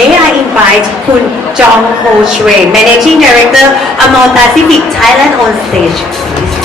may I invite คุณจองโฮชเว Managing Director Amol Pacific Thailand on stage please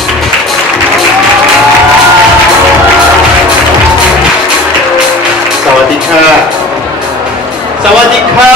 สวัสดีค่ะ สวัสดีค่ะ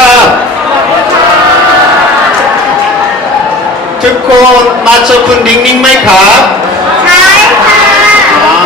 ทุกคนมาเจอคุณดิ้งดิ้งไหมครับใช่ค่ะอ่า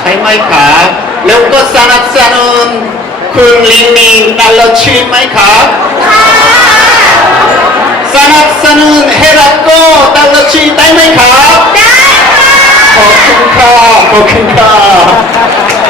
ใช่ไหมครับแล้วก็สนับสนุน คุณลิงลิงตลอดชีวิตไหมครับสนับสนุนเฮรัโกตลอดชีวิตได้ไหมครับได้ค่ะขอบคุณค่ะขอบคุณค่ะ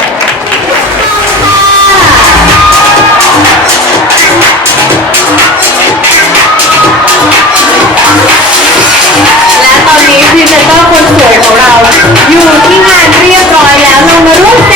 และตอนนี้พรีเซนเตอร์คนสวยของเรา อยู่ที่งานเรียบร้อยแล้วเรามาร่วม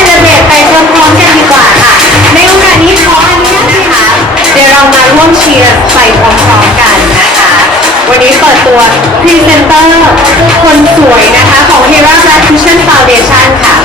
วเรามเชียร์ไปพร้อมๆกันนะคะ วันนี้เปิดตัวพรีเซนเตอร์คนสวยนะคะของ Hera Black Fusion Foundation ค่ะ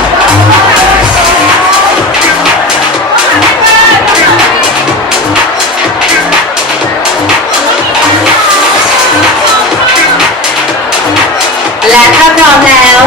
และถ้าพร้อมแล้ว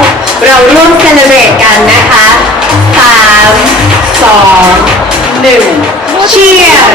เราร่วมเซเลบรตกันนะคะสามสองหนึ่ง เชียร์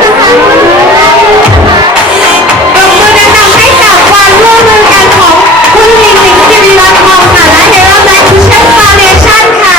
ปรบมือดังๆให้กับความร่วมมือกันของคุณหลิงหลิงสิริรัตน์ทองค่ะและเฮร่าแบล็คคิชเช่นฟาวเดชั่นค่ะ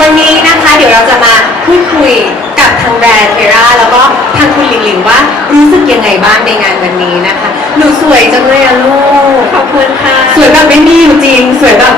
วันนี้นะคะเดี๋ยวเราจะมาพูดคุยกับทางแบรนด์เฮราแล้วก็ทางคุณหลิงหลิงว่ารู้สึกยังไงบ้างในงานวันนี้นะคะ หนูสวยจังเลยอะลูก ขอบคุณค่ะ สวยแบบไม่มีอยู่จริง สวยแบบ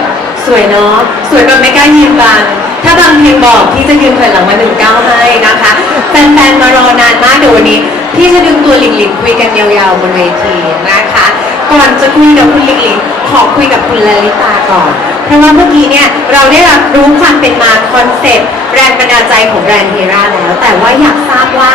สวยเนาะ สวยแบบไม่กล้ายืนบัง ถ้าบางเพลงบอกพี่จะยืนถอยหลังมาหนึ่งเก้าให้นะคะแฟนๆมารอนานมากเดี๋ยววันนี้ พี่จะดึงตัวหลิงหลิงคุยกันยาวๆบนเวทีนะคะ ก่อนจะคุยกับคุณหลิงหลิงขอคุยกับคุณลลิตาก่อน เพราะว่าเมื่อกี้เนี่ยเราได้รับรู้ความเป็นมาคอนเซ็ปต์แรงบันดาลใจของแบรนด์เฮราแล้ว แต่ว่าอยากทราบว่า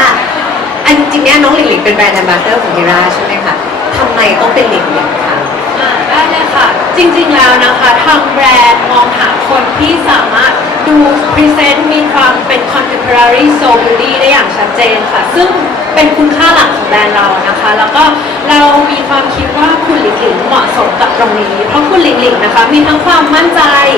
อันจริงๆเนี่ยน้องหลิงหลิงเป็นแบรนด์แอมบาสเดอร์ของเฮราใช่ไหมคะทำไมต้องเป็นหลิงหลิงคะ อ่าได้เลยค่ะ จริงๆแล้วนะคะทางแบรนด์มองหาคนที่สามารถดูพรีเซนต์มีความเป็น contemporary soul beauty ได้อย่างชัดเจนค่ะ ซึ่งเป็นคุณค่าหลักของแบรนด์เรานะคะ แล้วก็เรามีความคิดว่าคุณหลิงหลิงเหมาะสมกับตรงนี้ เพราะคุณหลิงหลิงนะคะ มีทั้งความมั่นใจ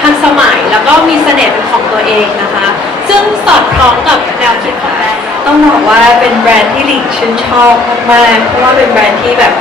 ทันสมัย แล้วก็มีเสน่ห์เป็นของตัวเองนะคะ ซึ่งสอดคล้องกับแนวคิดของแบรนด์เรา ต้องบอกว่าเป็นแบรนด์ที่หลิงชื่นชอบมากๆเพราะว่าเป็นแบรนด์ที่แบบ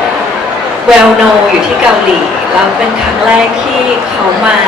well known อยู่ที่เกาหลีแล้วเป็นครั้งแรกที่เขามา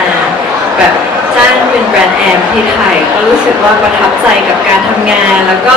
แบบจ้างเป็นแบรนด์แอมที่ไทยก็รู้สึกว่าประทับใจกับการทำงาน แล้วก็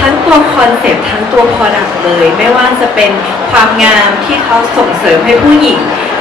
ทั้งตัวคอนเซ็ปต์ทั้งตัว product เลย ไม่ว่าจะเป็นความงามที่เขาส่งเสริมให้ผู้หญิง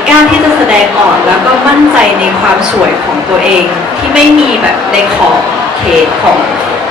กล้าที่จะแสดงออกแล้วก็มั่นใจในความสวยของตัวเอง ที่ไม่มีแบบในขอบเขตของ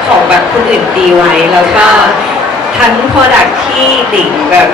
ของแบบคนอื่นตีไว้ แล้วก็ทั้ง product ที่หลิงแบบ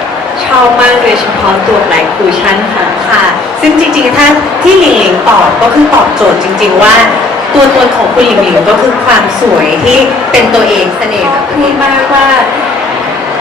ชอบมากโดยเฉพาะตัวไหนคูชั่นค่ะ ค่ะ ซึ่งจริงๆ ถ้าที่หลิงหลิงตอบก็คือตอบโจทย์จริง ๆ ว่า ตัวตนของคุณหลิงหลิงก็คือความสวยที่เป็นตัวเองเสน่ห์กับพูเอดมากว่า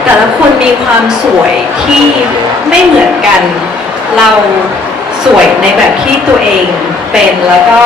แต่ละคนมีความสวยที่ไม่เหมือนกัน เราสวยในแบบที่ตัวเองเป็นแล้วก็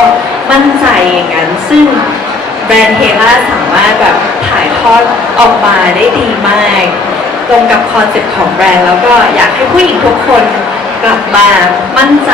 มั่นใจอย่างนั้น ซึ่งแบรนด์เฮล่าสามารถแบบถ่ายทอดออกมาได้ดีมาก ตรงกับคอนเซ็ปต์ของแบรนด์ แล้วก็อยากให้ผู้หญิงทุกคนกลับมามั่นใจ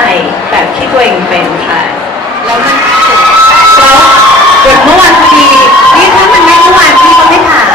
แบบที่ตัวเองเป็นค่ะ แล้วมันแล้วเกิดเมื่อวานพอดีนี่ถ้ามันไม่เมื่อวานพี่ก็ไม่ผ่าน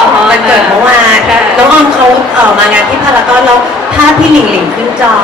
อ๋อมันเกิดเมื่อวานค่ะ น้องออมเขาเอ่อมางานที่พารากอนแล้วภาพพี่หลิงหลิงขึ้นจอ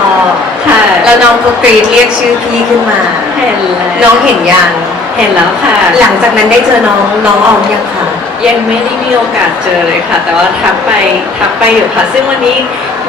ค่ะ แล้วน้องก็กรีดเรียกชื่อพี่ขึ้นมา เห็นแล้วน้องเห็นยัง เห็นแล้วค่ะ หลังจากนั้นได้เจอน้องน้องออมยังคะ ยังไม่ได้มีโอกาสเจอเลยค่ะ แต่ว่าทักไปทักไปอยู่ค่ะ ซึ่งวันนี้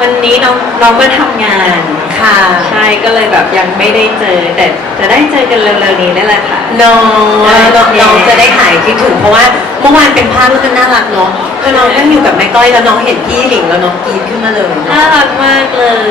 วันนี้น้องน้องมาทำงานค่ะ ใช่ก็เลยแบบยังไม่ได้เจอ แต่จะได้เจอกันเร็วๆนี้นี่แหละค่ะ น้องได้น้องโอเคน้องจะได้หายคิดถึงเพราะว่าเมื่อวานเป็นภาพที่น่ารักเนาะคือน้องนั่งอยู่กับแม่ก้อยแล้วน้องเห็นพี่หลิงแล้วน้องกรีดขึ้นมาเลยน่ารักมากเลย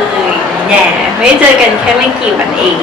แหน่ไม่ได้เจอกันแค่ไม่กี่วันเอง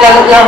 แล้วแล้ว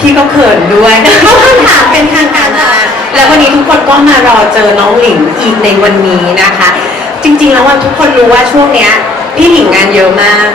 พี่ก็เขินด้วยเข้าคำถามเป็นทางการนะคะแล้ววันนี้ทุกคนก็มารอเจอน้องหลิงอีกในวันนี้นะคะ จริง ๆ แล้วว่าทุกคนรู้ว่าช่วงเนี้ย พี่หลิงงานเยอะมาก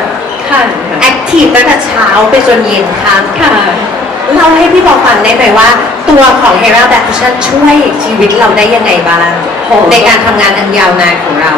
ค่ะแอคทีฟตั้งแต่เช้าไปจนเย็นค่ะค่ะเล่าให้พี่บอกฟังได้ไหมว่า ตัวของ Hera Black Cushion ช่วยชีวิตเราได้ยังไงบ้างโหในการทำงานอันยาวนานของเรา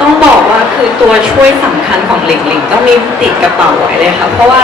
ต้องบอกว่าคือตัวช่วยสำคัญของหลิงหลิงต้องมีติดกระเป๋าไว้เลยค่ะ เพราะว่า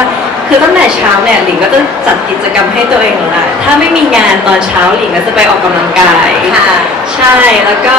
คือตั้งแต่เช้าเนี่ยหลิงก็จะจัดกิจกรรมให้ตัวเองแล้วนะถ้าไม่มีงานตอนเช้าหลิงก็จะไปออกกำลังกายค่ะ ใช่แล้วก็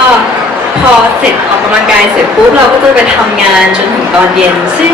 พอเสร็จออกกำลังกายเสร็จปุ๊บเราก็จะไปทำงานจนถึงตอนเย็น ซึ่ง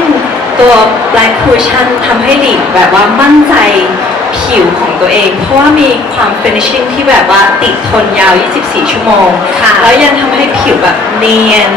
ตัว Black Cushion ทำให้หลิงแบบว่ามั่นใจผิวของตัวเอง เพราะว่ามีความ finishing ที่แบบว่าติดทนยาว 24 ชั่วโมง ค่ะ แล้วยังทำให้ผิวแบบเนียน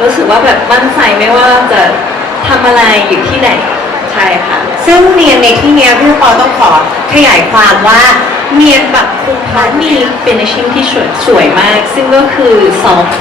รู้สึกว่าแบบมั่นใจไม่ว่าจะทำอะไรอยู่ที่ไหน ใช่ค่ะ ซึ่งเนียนในที่เนี้ยพี่ปอต้องขอขยายความว่าเนียนแบบคุมเขาพันมี finishing ที่สวยสวยมาก ซึ่งก็คือ soft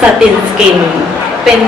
satin skin เป็น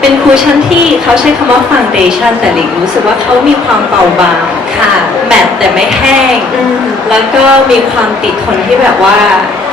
เป็นคูชั่นที่เขาใช้คำว่า foundation แต่หลิงรู้สึกว่าเขามีความเบาบางค่ะ แมตต์แต่ไม่แห้งอืมแล้วก็มีความติดทนที่แบบว่า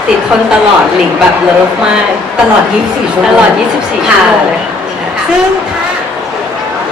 ติดทนตลอดหลิงแบบเลิฟมากตลอด 24ชั่วโมงตลอด 24ชั่วโมงเลยค่ะซึ่งถ้า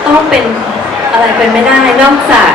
ต้องเป็น อะไรเป็นไม่ได้นอกจาก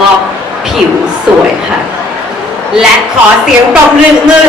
ล็อกผิวสวยค่ะ และขอเสียงปรบมือมือ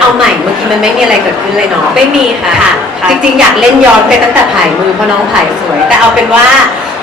เอาใหม่เมื่อกี้มันไม่มีอะไรเกิดขึ้นเลยเนาะไม่มีค่ะค่ะค่ะจริงๆ อยากเล่นย้อนไปตั้งแต่ถ่ายมือเพราะน้องถ่ายสวย แต่เอาเป็นว่า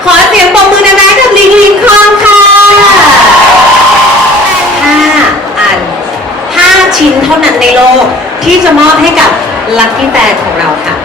ขอเสียงปรบมือนะแม่กับลิงลิงคองค่ะห้าอันห้าชิ้นเท่านั้นในโลกที่จะมอบให้กับลัคกี้แฟนของเราค่ะ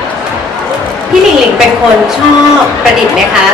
พี่หลิงหลิงเป็นคนชอบประดิษฐ์ไหมคะ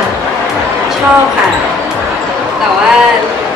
ชอบค่ะ แต่ว่า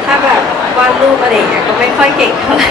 ถ้าแบบวาดรูปอะไรอย่างเงี้ยก็ไม่ค่อยเก่งเท่าไหร่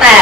แต่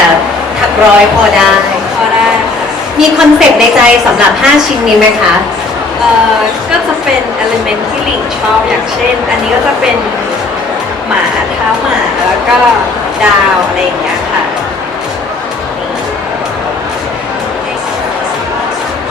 ถักร้อยพอได้ พอได้ค่ะมีคอนเซ็ปต์ในใจสำหรับ 5 ชิ้นนี้ไหมคะ เอ่อก็จะเป็นเอลิเมนที่หลิงชอบอย่างเช่น อันนี้ก็จะเป็นหมาเท้าหมาแล้วก็ดาวอะไรอย่างเงี้ยค่ะ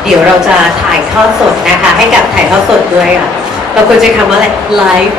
เดี๋ยวเราจะถ่ายทอดสดนะคะ ให้กับถ่ายทอดสดด้วยอะเราควรจะคำว่าอะไรไลฟ์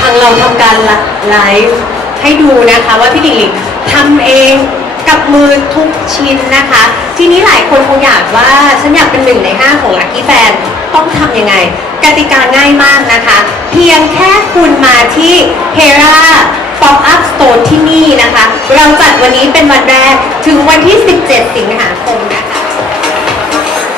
ทางเราทำการไลฟ์ให้ดูนะคะว่าพี่หลิงหลิงทำเองกับมือทุกชิ้นนะคะ ทีนี้หลายคนคงอยากว่าฉันอยากเป็นหนึ่งในห้าของลั c กี้แฟนต้องทำยังไง กติกาง่ายมากนะคะ เพียงแค่คุณมาที่ Hera Pop Up Store ที่นี่นะคะ เราจัดวันนี้เป็นวันแรก ถึงวันที่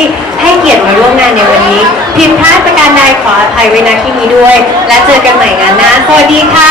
ที่ให้เกียรติมาร่วมงานในวันนี้ผิดพลาดประการใดขออภัยไว้ณที่นี้ด้วย และเจอกันใหม่งานหน้าสวัสดีค่ะ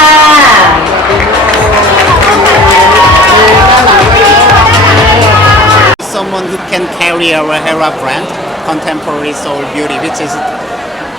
someone who can carry our Hera brand, contemporary soul beauty, which is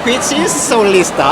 which is Solista,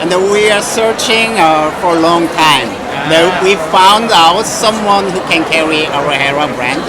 and we are searching uh, for a long time. Then we found out someone who can carry our Hera brand,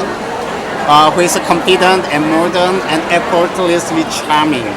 uh, who is competent and modern and effortlessly charming.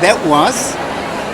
That was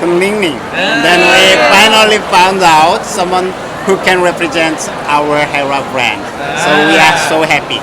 Ling Ning. Then we finally found out someone who can represent our Hera brand. So we are so happy.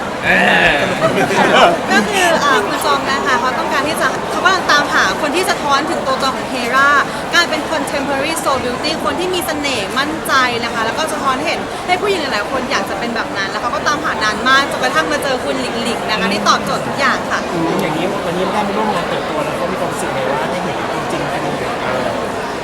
ก็คืออ่าคุณจองนะคะเขาต้องการที่จะเขากำลังตามหาคนที่สะท้อนถึงตัวตนของเฮราการเป็น contemporary soul beauty คนที่มีเสน่ห์มั่นใจนะคะ แล้วก็สะท้อนให้เห็นให้ผู้หญิงหลายๆคนอยากจะเป็นแบบนั้น แล้วเขาก็ตามหานานมากจนกระทั่งมาเจอคุณหลิงหลิงนะคะที่ตอบโจทย์ทุกอย่างค่ะ อย่างนี้วันนี้ได้มาร่วมงานเปิดตัวแล้วก็มีความรู้สึกไงว่าได้เห็นจริงๆเป็นยังไง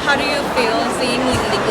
How do you feel seeing หลิง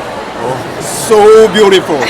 ห ลิง in person So beautiful.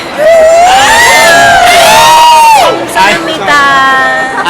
I,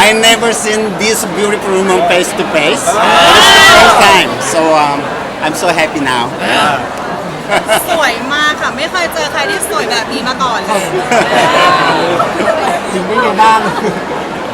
I never seen this beautiful woman face to face. It's the first time. So um, I'm so happy now. สวยมากค่ะ ไม่เคยเจอใครที่สวยแบบนี้มาก่อนเลย ถึงเป็นไงบ้าง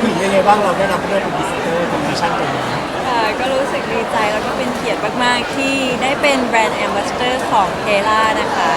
ถึงเป็นไงบ้างเราได้รับเลือกเป็นพรีเซนเตอร์ของดิชั่นตรงนี้ค่ะก็รู้สึกดีใจแล้วก็เป็นเกียรติมาก ๆ ที่ได้เป็นแบรนด์แอมบาสเตอร์ของเฮล่านะคะ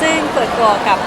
ซึ่งเปิดตัวกับ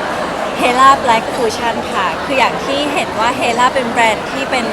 เฮล่า Black Fusion ค่ะ คืออย่างที่เห็นว่าเฮล่าเป็นแบรนด์ที่เป็น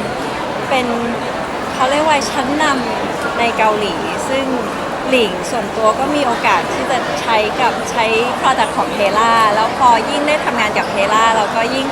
เป็นเขาเรียกว่าชั้นนำในเกาหลี ซึ่งหลิงส่วนตัวก็มีโอกาสที่จะใช้กับใช้ Product ของเฮล่าแล้วพอยิ่งได้ทำงานกับเฮล่าเราก็ยิ่ง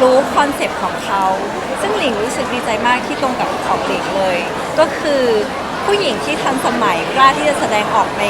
รู้คอนเซปต์ของเขา ซึ่งหลิงรู้สึกดีใจมากที่ตรงกับของหลิงเลย ก็คือผู้หญิงที่ทันสมัยกล้าที่จะแสดงออกใน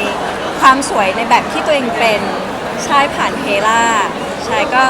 ความสวยในแบบที่ตัวเองเป็น ใช่ผ่านเฮล่าใช่ก็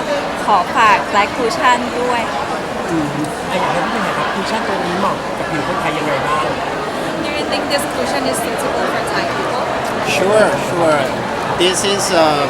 ขอฝาก Black Cushion ด้วย ไอ้อย่างนี้พี่เป็นไงครับคุชชั่นตัวนี้เหมาะกับผิวคนไทยยังไงบ้าง Do you think this cushion is suitable for Thai people Sure, sure. This is uh,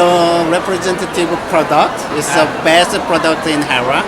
the representative product. It's the best product in Hera,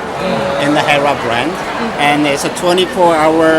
in the Hera brand, and it's a 24-hour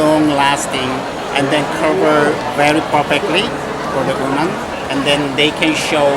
long-lasting, and then cover very perfectly for the woman, And then they can show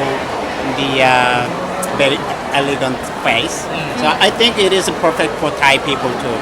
the uh, very elegant face. So I think it is perfect for Thai people too.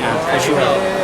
Yeah, for sure.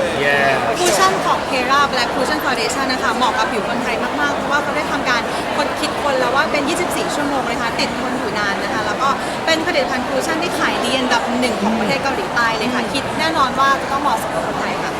คูชั่นของเ e รา Black Cushion Foundation นะคะเหมาะกับผิวคนไทยมากๆ เพราะว่าเขาได้ทำการคนคิดคนแล้วว่าเป็น 24 ชั่วโมงนะคะ ติดทนอยู่นานนะคะ แล้วก็เป็นผลิตภัณฑ์คูชั่นที่ขายดีอันดับหนึ่งของประเทศเกาหลีใต้เลยค่ะ คิดแน่นอนว่าจะต้องเหมาะสมกับคนไทยค่ะ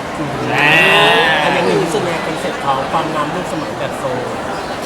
อันอย่างหนึ่งรู้สึกในคอนเซ็ปต์เขาความงามรุ่นสมัยแบบโซล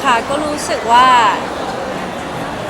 ค่ะก็รู้สึกว่า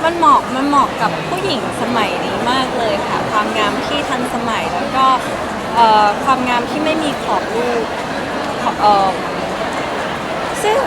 มันเหมาะมันเหมาะกับผู้หญิงสมัยนี้มากเลยค่ะ ความงามที่ทันสมัยแล้วก็เอ่อความงามที่ไม่มีขอบรูปเอ่อซึ่ง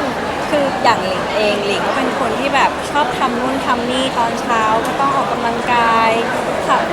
คืออย่างหลิงเองหลิงก็เป็นคนที่แบบชอบทำนู่นทำนี่ตอนเช้าก็ต้องออกกำลังกาย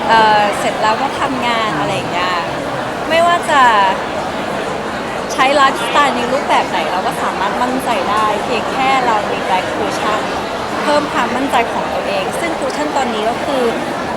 เอ่อเสร็จแล้วก็ทำงานอะไรอย่างเงี้ยไม่ว่าจะใช้ไลฟ์สไตล์ในรูปแบบไหนเราก็ เพิ่มความมั่นใจของตัวเอง ซึ่งคูชั่นตอนนี้ก็คือ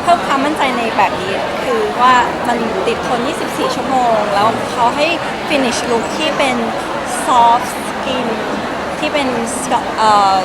เพิ่มความมั่นใจในแบบนี้ คือว่ามันติดทน 24 ชั่วโมง แล้วเขาให้ finish look ที่เป็น soft skin ที่เป็นเอ่อ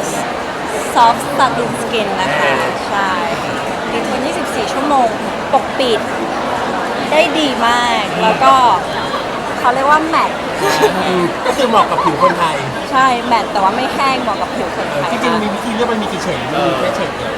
soft satin skin นะคะ ใช่ติดทน 24 ชั่วโมง ปกปิดได้ดีมาก แล้วก็เขาเรียกว่าแมทก็คือเหมาะกับผิวคนไทย ใช่แมทแต่ว่าไม่แห้งเหมาะกับผิวคนไทยจริงๆมีวิธีเลือกมันมีกี่เฉดมันมีแค่เฉดเดียว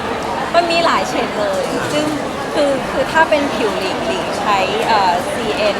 มันมีหลายเฉดเลย ซึ่งคือคือถ้าเป็นผิวหลีกหลีกใช้เอ่อ CN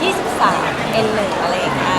23 N1 อะไรอย่างเงี้ย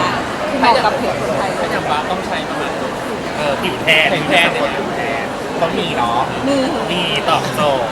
คือเหมาะกับผิวคนไทยเลยอย่างบ้าต้องใช้ประมาณเออผิวแทนผิวแทนเนี่ยผิวแทนต้องมีเนาะมี มีตอบโจทย์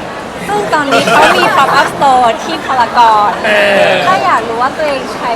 ซึ่งตอนนี้เขามี pop up store ที่พารากอน เออ ถ้าอยากรู้ว่าตัวเองใช้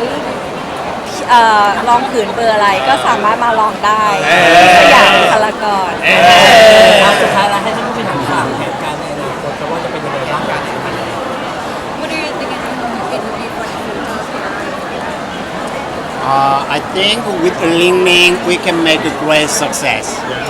เอ่อลองผืนเบอร์อะไรก็สามารถมาลองได้สยามพารากอนเออะสุดท้ายแล้วให้ท่านผู้บริหารถามแผนการในอนาคตว่าจะเป็นยังไงบ้างการแข่งขัน What do you think it will be for the future? Uh, I think with Ling Ning we can make a great success.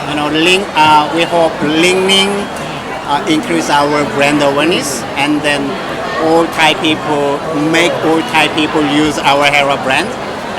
You know, Ling, uh, we hope Ling Ning uh, increase our brand awareness and then all Thai people make all Thai people use our Hera brand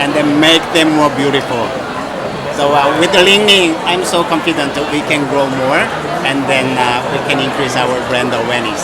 and then make them more beautiful. So uh, with the Ling Ning, I'm so confident that we can grow more and then uh, we can increase our brand awareness.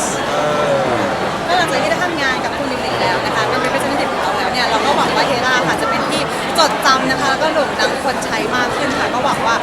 ก็หลังจากที่ได้ทำงานกับคุณลิลิแล้วนะคะเป็น representative ของเราแล้วเนี่ยเราก็หวังว่าเฮราค่ะจะเป็นที่จดจำนะคะแล้วก็โด่งดังคนใช้มากขึ้นค่ะก็หวังว่า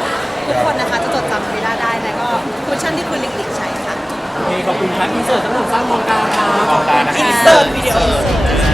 ทุกคนนะคะจะจดจำเฮราได้แล้วก็คุชชั่นที่คุณลิลิใช้ค่ะ โอเคขอบคุณครับอินเสิร์ตสำหรับสร้างมองการครับมองการนะ Insert video